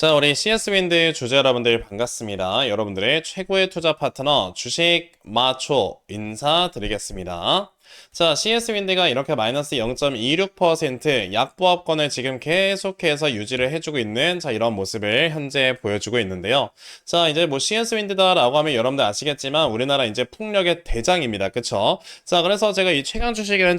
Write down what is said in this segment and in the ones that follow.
자, 우리 CS 윈드 주주 여러분들 반갑습니다. 여러분들의 최고의 투자 파트너 주식 마초 인사드리겠습니다. 자, CS 윈드가 이렇게 마이너스 0.26% 약보합권을 지금 계속해서 유지를 해주고 있는 자, 이런 모습을 현재 보여주고 있는데요. 자, 이제 뭐 CS 윈드다라고 하면 여러분들 아시겠지만 우리나라 이제 풍력의 대장입니다. 그쵸? 자, 그래서 제가 이 최강 주식이라는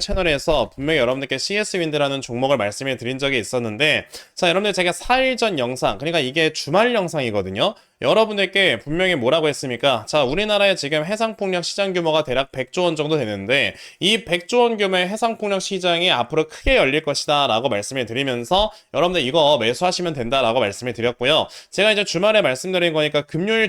채널에서 분명히 여러분들께 CS 윈드라는 종목을 말씀을 드린 적이 있었는데 자, 여러분들 제가 4일 전 영상, 그러니까 이게 주말 영상이거든요. 여러분들께 분명히 뭐라고 했습니까? 자, 우리나라의 지금 해상폭력 시장 규모가 대략 100조 원 정도 되는데 이 100조 원 규모의 해상폭력 시장이 앞으로 크게 열릴 것이다 라고 말씀을 드리면서 여러분들 이거 매수하시면 된다 라고 말씀을 드렸고요. 제가 이제 주말에 말씀드린 거니까 금요일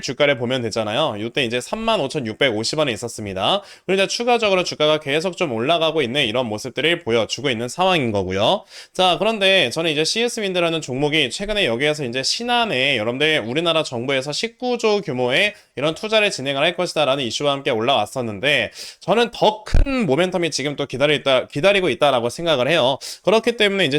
주가를 보면 되잖아요. 이때 이제 35,650원에 있었습니다. 그리고 이제 추가적으로 주가가 계속 좀 올라가고 있는 이런 모습들을 보여주고 있는 상황인 거고요. 자, 그런데 저는 이제 CS 윈드라는 종목이 최근에 여기에서 이제 신한에 여러분들 우리나라 정부에서 19조 규모의 이런 투자를 진행을 할 것이다라는 이슈와 함께 올라왔었는데 저는 더 큰 모멘텀이 지금 또 기다리 있다, 기다리고 있다라고 생각을 해요. 그렇기 때문에 이제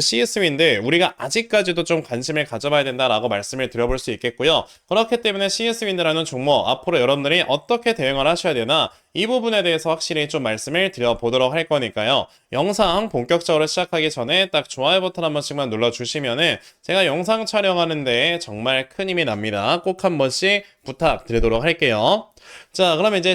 CSW인데 우리가 아직까지도 좀 관심을 가져봐야 된다라고 말씀을 드려볼 수 있겠고요. 그렇기 때문에 CS윈드라는 종목 앞으로 여러분들이 어떻게 대응을 하셔야 되나 이 부분에 대해서 확실히 좀 말씀을 드려보도록 할 거니까요. 영상 본격적으로 시작하기 전에 딱 좋아요 버튼 한 번씩만 눌러주시면은 제가 영상 촬영하는데 정말 큰 힘이 납니다. 꼭 한 번씩 부탁드리도록 할게요. 자, 그러면 이제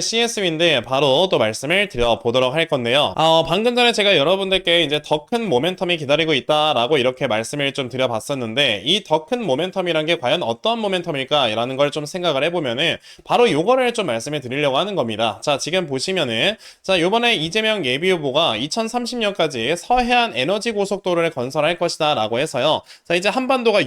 CS인데 바로 또 말씀을 드려보도록 할 건데요. 어, 방금 전에 제가 여러분들께 이제 더 큰 모멘텀이 기다리고 있다라고 이렇게 말씀을 좀 드려봤었는데 이 더 큰 모멘텀이란 게 과연 어떤 모멘텀일까 라는 걸 좀 생각을 해보면은 바로 요거를 좀 말씀을 드리려고 하는 겁니다. 자, 지금 보시면은 자, 요번에 이재명 예비 후보가 2030년까지 서해안 에너지 고속도로를 건설할 것이다 라고 해서요. 자, 이제 한반도가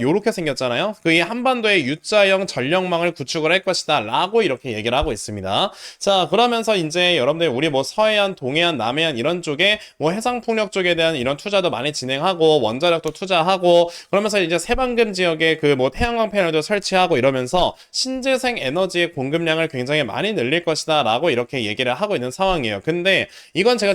요렇게 생겼잖아요. 그이 한반도의 U자형 전력망을 구축을 할 것이다 라고 이렇게 얘기를 하고 있습니다. 자, 그러면서 이제 여러분들 우리 뭐 서해안, 동해안, 남해안 이런 쪽에 뭐 해상 풍력 쪽에 대한 이런 투자도 많이 진행하고 원자력도 투자하고 그러면서 이제 새방금 지역에 그 뭐 태양광 패널도 설치하고 이러면서 신재생 에너지의 공급량을 굉장히 많이 늘릴 것이다 라고 이렇게 얘기를 하고 있는 상황이에요. 근데 이건 제가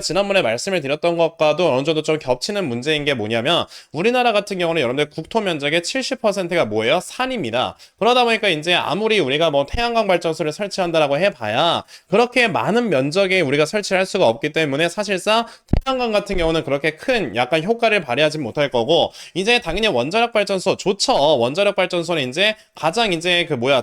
지난번에 말씀을 드렸던 것과도 어느 정도 좀 겹치는 문제인 게 뭐냐면 우리나라 같은 경우는 여러분들 국토 면적의 70%가 뭐예요? 산입니다. 그러다 보니까 이제 아무리 우리가 뭐 태양광 발전소를 설치한다라고 해봐야 그렇게 많은 면적에 우리가 설치를 할 수가 없기 때문에 사실상 태양광 같은 경우는 그렇게 큰 약간 효과를 발휘하지 못할 거고 이제 당연히 원자력 발전소 좋죠. 원자력 발전소는 이제 가장 이제 그 뭐야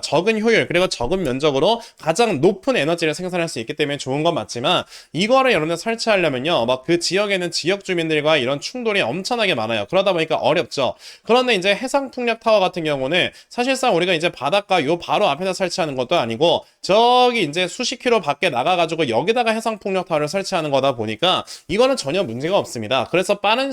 적은 효율 그리고 적은 면적으로 가장 높은 에너지를 생산할 수 있기 때문에 좋은 건 맞지만 이거를 여러분들 설치하려면요 막 그 지역에는 지역 주민들과 이런 충돌이 엄청나게 많아요. 그러다 보니까 어렵죠. 그런데 이제 해상 풍력 타워 같은 경우는 사실상 우리가 이제 바닷가 요 바로 앞에다 설치하는 것도 아니고 저기 이제 수십 킬로 밖에 나가가지고 여기다가 해상 풍력 타워를 설치하는 거다 보니까 이거는 전혀 문제가 없습니다. 그래서 빠른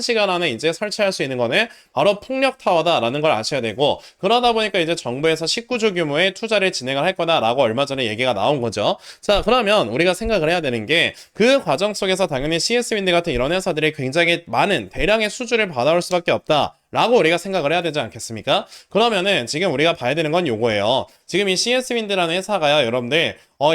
시간 안에 이제 설치할 수 있는 거는 바로 풍력 타워다라는 걸 아셔야 되고 그러다 보니까 이제 정부에서 19조 규모의 투자를 진행을 할 거다라고 얼마 전에 얘기가 나온 거죠. 자 그러면 우리가 생각을 해야 되는 게 그 과정 속에서 당연히 CS윈드 같은 이런 회사들이 굉장히 많은 대량의 수주를 받아올 수밖에 없다. 라고 우리가 생각을 해야 되지 않겠습니까? 그러면은 지금 우리가 봐야 되는 건 요거예요. 지금 이 CS윈드라는 회사가요, 여러분들, 어,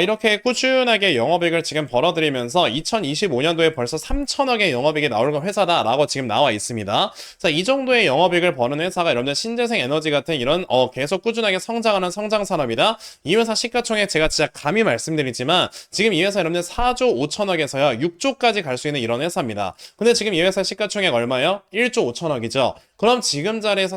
이렇게 꾸준하게 영업이익을 지금 벌어들이면서 2025년도에 벌써 3천억의 영업이익이 나올 회사다라고 지금 나와 있습니다. 자, 이 정도의 영업이익을 버는 회사가 여러분들 신재생 에너지 같은 이런 어, 계속 꾸준하게 성장하는 성장 산업이다. 이 회사 시가총액 제가 진짜 감히 말씀드리지만 지금 이 회사 여러분들 4조 5천억에서요 6조까지 갈 수 있는 이런 회사입니다. 근데 지금 이 회사 시가총액 얼마요? 1조 5천억이죠. 그럼 지금 자리에서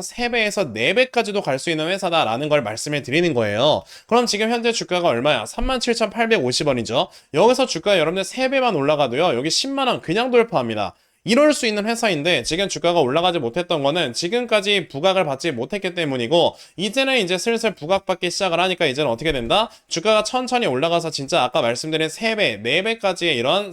3배에서 4배까지도 갈 수 있는 회사다라는 걸 말씀을 드리는 거예요. 그럼 지금 현재 주가가 얼마야? 37,850원이죠. 여기서 주가 여러분들 3배만 올라가도요. 여기 10만원 그냥 돌파합니다. 이럴 수 있는 회사인데 지금 주가가 올라가지 못했던 거는 지금까지 부각을 받지 못했기 때문이고 이제는 이제 슬슬 부각받기 시작을 하니까 이제는 어떻게 된다? 주가가 천천히 올라가서 진짜 아까 말씀드린 3배, 4배까지의 이런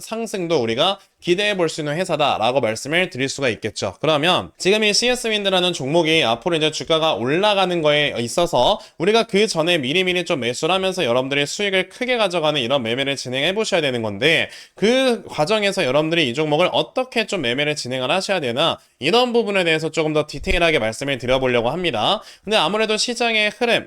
상승도 우리가 기대해 볼 수 있는 회사다라고 말씀을 드릴 수가 있겠죠. 그러면 지금 이 CS윈드라는 종목이 앞으로 이제 주가가 올라가는 거에 있어서 우리가 그 전에 미리미리 좀 매수를 하면서 여러분들이 수익을 크게 가져가는 이런 매매를 진행해 보셔야 되는 건데 그 과정에서 여러분들이 이 종목을 어떻게 좀 매매를 진행을 하셔야 되나 이런 부분에 대해서 조금 더 디테일하게 말씀을 드려보려고 합니다. 근데 아무래도 시장의 흐름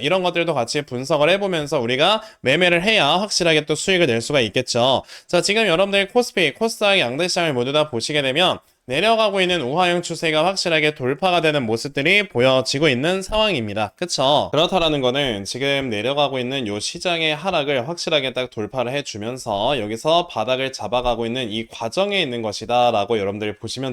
이런 것들도 같이 분석을 해보면서 우리가 매매를 해야 확실하게 또 수익을 낼 수가 있겠죠. 자 지금 여러분들 코스피, 코스닥 양대 시장을 모두 다 보시게 되면 내려가고 있는 우하형 추세가 확실하게 돌파가 되는 모습들이 보여지고 있는 상황입니다. 그쵸? 그렇다라는 거는 지금 내려가고 있는 요 시장의 하락을 확실하게 딱 돌파를 해주면서 여기서 바닥을 잡아가고 있는 이 과정에 있는 것이다 라고 여러분들이 보시면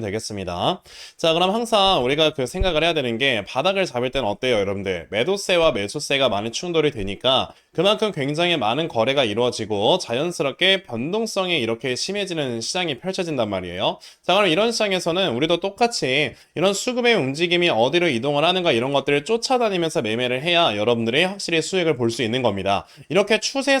되겠습니다. 자, 그럼 항상 우리가 그 생각을 해야 되는 게 바닥을 잡을 때는 어때요, 여러분들? 매도세와 매수세가 많이 충돌이 되니까 그만큼 굉장히 많은 거래가 이루어지고 자연스럽게 변동성이 이렇게 심해지는 시장이 펼쳐진단 말이에요. 자, 그럼 이런 시 장에서는 우리도 똑같이 이런 수급의 움직임이 어디로 이동을 하는가 이런 것들을 쫓아다니면서 매매를 해야 여러분들이 확실히 수익을 볼 수 있는 겁니다. 이렇게 추세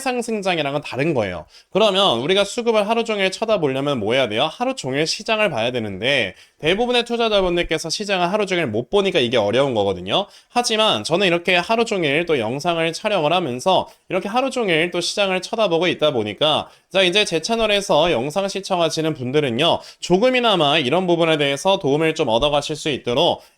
상승장이랑은 다른 거예요. 그러면 우리가 수급을 하루 종일 쳐다보려면 뭐 해야 돼요? 하루 종일 시장을 봐야 되는데 대부분의 투자자분들께서 시장을 하루 종일 못 보니까 이게 어려운 거거든요. 하지만 저는 이렇게 하루 종일 또 영상을 촬영을 하면서 이렇게 하루 종일 또 시장을 쳐다보고 있다 보니까 자 이제 제 채널에서 영상 시청하시는 분들은요 조금이나마 이런 부분에 대해서 도움을 좀 얻어가실 수 있도록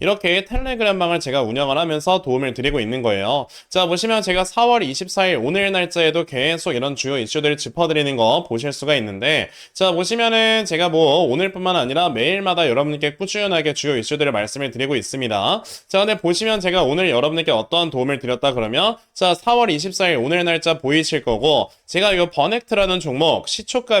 이렇게 텔레그램 방을 제가 운영을 하면서 도움을 드리고 있는 거예요. 자 보시면 제가 4월 24일 오늘 날짜에도 계속 이런 주요 이슈들을 짚어드리는 거 보실 수가 있는데 자 보시면은 제가 뭐 오늘뿐만 아니라 매일마다 여러분께 꾸준하게 주요 이슈들을 말씀을 드리고 있습니다. 자 근데 보시면 제가 오늘 여러분께 어떠한 도움을 드렸다 그러면 자 4월 24일 오늘 날짜 보이실 거고 제가 이 버넥트라는 종목 시초가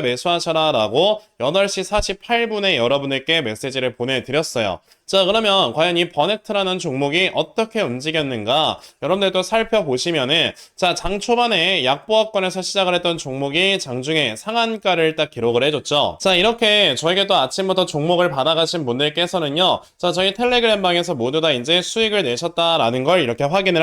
매수하셔라 라고 8시 48분에 여러분들께 메시지를 보내드렸어요. 자 그러면 과연 이 버넥트라는 종목이 어떻게 움직였는가? 여러분들도 살펴보시면은 자 장 초반에 약보합권에서 시작을 했던 종목이 장중에 상한가를 딱 기록을 해줬죠. 자 이렇게 저에게 또 아침부터 종목을 받아가신 분들께서는요 자 저희 텔레그램 방에서 모두 다 이제 수익을 내셨다라는 걸 이렇게 확인을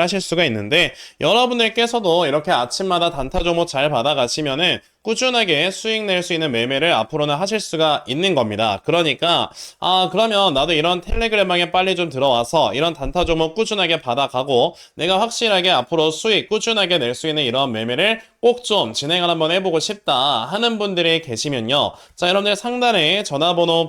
하실 수가 있는데 여러분들께서도 이렇게 아침마다 단타 종목 잘 받아가시면은 꾸준하게 수익 낼 수 있는 매매를 앞으로는 하실 수가 있는 겁니다. 그러니까 아 그러면 나도 이런 텔레그램방에 빨리 좀 들어와서 이런 단타 종목 꾸준하게 받아가고 내가 확실하게 앞으로 수익 꾸준하게 낼 수 있는 이런 매매를 꼭 좀 진행을 한번 해보고 싶다 하는 분들이 계시면요. 자 여러분들 상단에 전화번호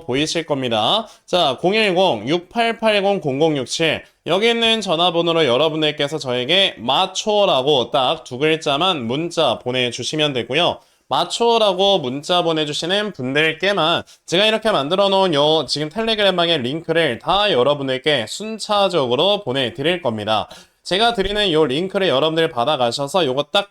보이실 겁니다. 자 010-6880-0067 여기 있는 전화번호로 여러분들께서 저에게 마초라고 딱 두 글자만 문자 보내주시면 되고요. 마초라고 문자 보내주시는 분들께만 제가 이렇게 만들어 놓은 요 지금 텔레그램방의 링크를 다 여러분들께 순차적으로 보내드릴 겁니다. 제가 드리는 요 링크를 여러분들 받아가셔서 요거 딱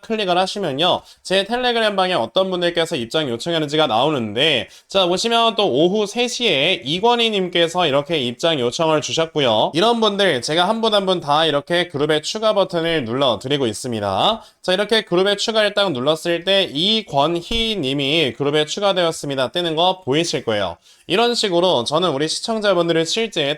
클릭을 하시면요. 제 텔레그램 방에 어떤 분들께서 입장 요청했는지가 나오는데 자 보시면 또 오후 3시에 이권희님께서 이렇게 입장 요청을 주셨고요. 이런 분들 제가 한 분 한 분 다 이렇게 그룹에 추가 버튼을 눌러 드리고 있습니다. 자 이렇게 그룹에 추가를 딱 눌렀을 때 이권희님이 그룹에 추가되었습니다. 뜨는 거 보이실 거예요. 이런 식으로 저는 우리 시청자분들을 실제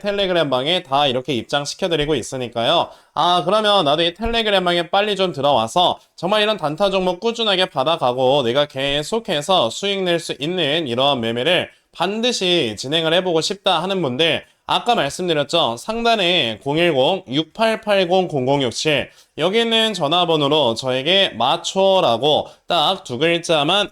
텔레그램 방에 다 이렇게 입장시켜드리고 있으니까요. 아, 그러면 나도 이 텔레그램 방에 빨리 좀 들어와서 정말 이런 단타 종목 꾸준하게 받아가고 내가 계속해서 수익 낼 수 있는 이러한 매매를 반드시 진행을 해보고 싶다 하는 분들 아까 말씀드렸죠. 상단에 010-6880-0067 여기 있는 전화번호로 저에게 마초라고 딱 두 글자만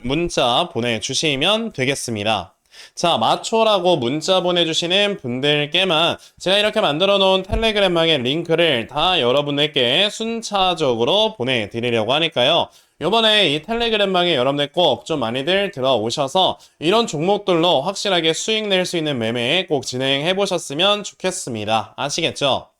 문자 보내주시면 되겠습니다. 자, 마초라고 문자 보내주시는 분들께만 제가 이렇게 만들어 놓은 텔레그램방의 링크를 다 여러분들께 순차적으로 보내드리려고 하니까요. 요번에 이 텔레그램방에 여러분들 꼭 좀 많이들 들어오셔서 이런 종목들로 확실하게 수익 낼 수 있는 매매 꼭 진행해 보셨으면 좋겠습니다. 아시겠죠?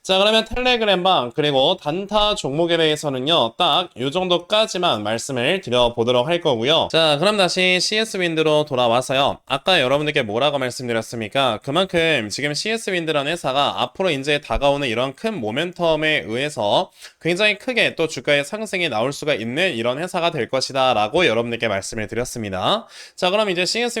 자 그러면 텔레그램방 그리고 단타 종목에 대해서는요 딱요 정도까지만 말씀을 드려보도록 할 거고요. 자 그럼 다시 CS 윈드로 돌아와서요. 아까 여러분들께 뭐라고 말씀드렸습니까? 그만큼 지금 CS 윈드라는 회사가 앞으로 이제 다가오는 이런 큰 모멘텀에 의해서 굉장히 크게 또 주가의 상승이 나올 수가 있는 이런 회사가 될 것이다 라고 여러분들께 말씀을 드렸습니다. 자 그럼 이제 CS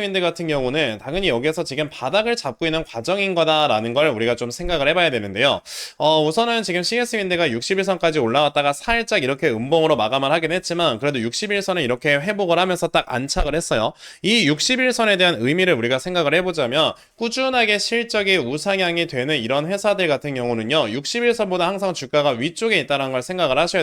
윈드 같은 경우는 당연히 여기에서 지금 바닥을 잡고 있는 과정인 거다 라는 걸 우리가 좀 생각을 해봐야 되는데요 어, 우선은 지금 CS 윈드가 61선까지 올라갔다가 살짝 이렇게 음봉으로 마감을 하긴 했지만 그래도 61선을 이렇게 회복을 하면서 딱 안착을 했어요. 이 61선에 대한 의미를 우리가 생각을 해보자면 꾸준하게 실적이 우상향이 되는 이런 회사들 같은 경우는요. 61선보다 항상 주가가 위쪽에 있다는 걸 생각을 하셔야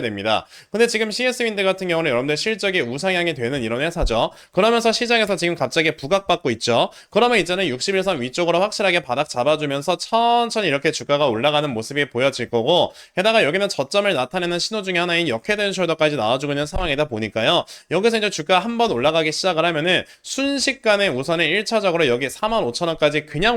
됩니다. 근데 지금 CS 윈드 같은 경우는 여러분들 실적이 우상향이 되는 이런 회사죠. 그러면서 시장에서 지금 갑자기 부각받고 있죠. 그러면 이제는 61선 위쪽으로 확실하게 바닥 잡아주면서 천천히 이렇게 주가가 올라가는 모습이 보여질 거고 게다가 여기는 저점을 나타내는 신호 중에 하나인 역헤드 숄더까지 나와주고 있는 상황이다 보니까요. 여기서 이제 주가 한 번 올라가기 시작을 하면은 순식간에 우선은 1차적으로 여기 45,000원까지 그냥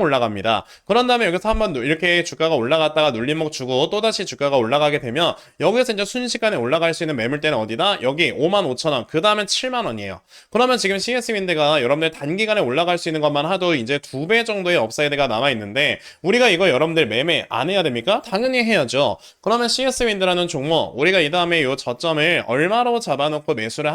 올라갑니다. 그런 다음에 여기서 한번 이렇게 주가가 올라갔다가 눌림목 주고 또다시 주가가 올라가게 되면 여기서 이제 순식간에 올라갈 수 있는 매물대는 어디다? 여기 55,000원, 그 다음엔 7만원이에요. 그러면 지금 CS 윈드가 여러분들 단기간에 올라갈 수 있는 것만 하도 이제 두 배 정도의 업사이드가 남아 있는데 우리가 이거 여러분들 매매 안 해야 됩니까? 당연히 해야죠. 그러면 CS 윈드라는 종목 우리가 이 다음에 요 저점을 얼마로 잡아놓고 매수를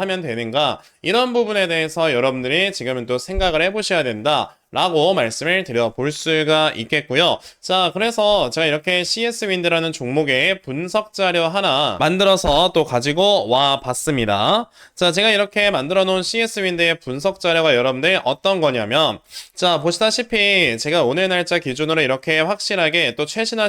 하면 되는가 이런 부분에 대해서 여러분들이 지금은 또 생각을 해보셔야 된다. 라고 말씀을 드려볼 수가 있겠고요. 자, 그래서 제가 이렇게 CS 윈드라는 종목의 분석 자료 하나 만들어서 또 가지고 와 봤습니다. 자, 제가 이렇게 만들어 놓은 CS 윈드의 분석 자료가 여러분들 어떤 거냐면, 자, 보시다시피 제가 오늘 날짜 기준으로 이렇게 확실하게 또 최신화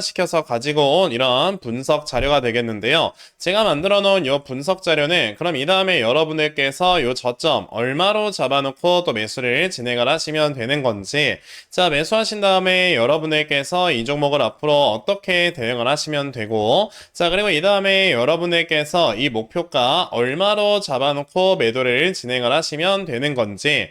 시켜서 가지고 온 이런 분석 자료가 되겠는데요. 제가 만들어 놓은 이 분석 자료는 그럼 이 다음에 여러분들께서 이 저점 얼마로 잡아놓고 또 매수를 진행을 하시면 되는 건 지. 자 매수하신 다음에 여러분들께서 이 종목을 앞으로 어떻게 대응을 하시면 되고. 자 그리고 이 다음에 여러분들께서 이 목표가 얼마로 잡아놓고 매도를 진행을 하시면 되는 건지.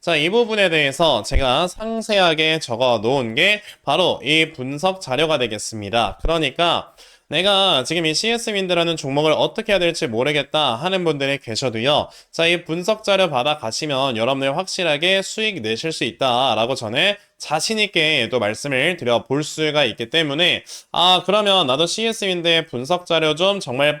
자, 이 부분에 대해서 제가 상세하게 적어 놓은 게 바로 이 분석 자료가 되겠습니다. 그러니까 내가 지금 이 CS 윈드라는 종목을 어떻게 해야 될지 모르겠다 하는 분들이 계셔도요. 자, 이 분석 자료 받아 가시면 여러분들 확실하게 수익 내실 수 있다라고 전에 자신있게 또 말씀을 드려 볼 수가 있기 때문에, 아, 그러면 나도 CS 윈드의 분석 자료 좀 정말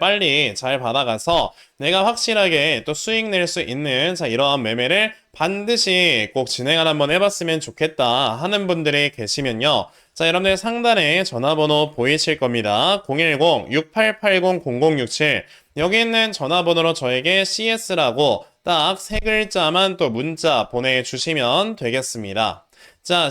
빨리 잘 받아가서 내가 확실하게 또 수익 낼 수 있는 자, 이러한 매매를 반드시 꼭 진행을 한번 해봤으면 좋겠다 하는 분들이 계시면요. 자, 여러분들 상단에 전화번호 보이실 겁니다. 010-6880-0067. 여기 있는 전화번호로 저에게 CS라고 딱 세 글자만 또 문자 보내주시면 되겠습니다. 자,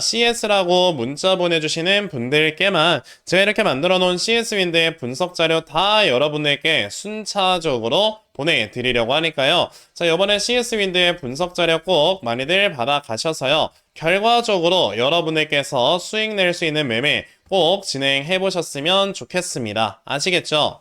CS라고 문자 보내주시는 분들께만 제가 이렇게 만들어 놓은 CS 윈드의 분석 자료 다 여러분들께 순차적으로 보내드리려고 하니까요. 자, 이번에 CS 윈드의 분석 자료 꼭 많이들 받아 가셔서요. 결과적으로 여러분들께서 수익 낼 수 있는 매매 꼭 진행해 보셨으면 좋겠습니다. 아시겠죠?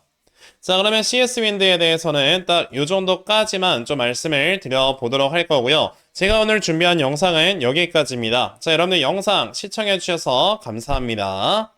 자, 그러면 CS 윈드에 대해서는 딱 이 정도까지만 좀 말씀을 드려보도록 할 거고요. 제가 오늘 준비한 영상은 여기까지입니다. 자, 여러분들 영상 시청해 주셔서 감사합니다.